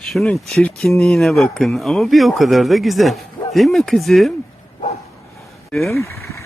Şunun çirkinliğine bakın ama bir o kadar da güzel. Değil mi kızım?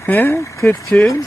He kırçım.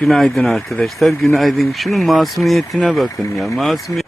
Günaydın arkadaşlar. Günaydın. Şunun masumiyetine bakın ya. Masumiyet.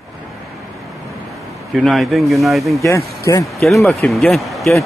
Günaydın, günaydın. Gel, gel. Gelin bakayım. Gel, gel.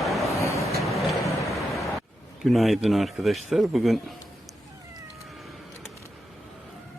Günaydın arkadaşlar. Bugün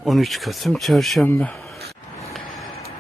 13 Kasım Çarşamba.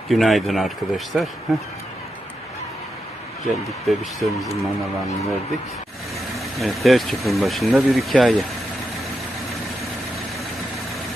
Günaydın arkadaşlar. Heh. Geldik bebişlerimizin mamalarını verdik. Evet, her çöpün başında bir hikaye.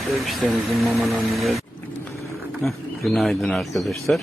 Bebişlerimizin mamalarını verdik. Heh, günaydın arkadaşlar.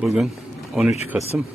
Bugün 13 Kasım.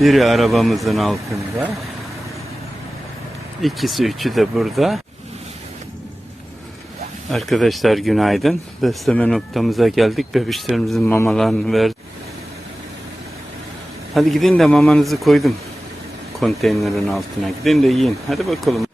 Biri arabamızın altında. İkisi üçü de burada. Arkadaşlar günaydın. Besleme noktamıza geldik. Bebişlerimizin mamalarını verdik. Hadi gidin de mamanızı koydum. Konteynerin altına. Gidin de yiyin. Hadi bakalım.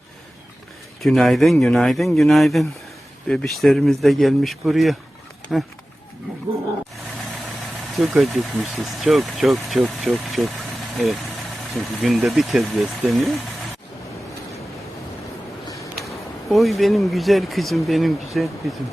Günaydın, günaydın, günaydın. Bebişlerimiz de gelmiş buraya. Heh. Çok acıkmışız. Çok, çok, çok, çok, çok. Evet. Çünkü günde bir kez besleniyor. Oy benim güzel kızım, benim güzel kızım.